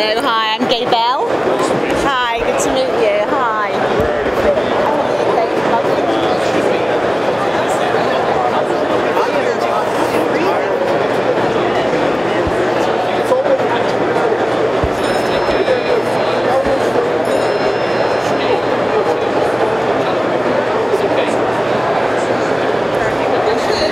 Hello, hi, I'm Gay Bell. Hi, good to meet you. Hi.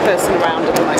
person around at the moment.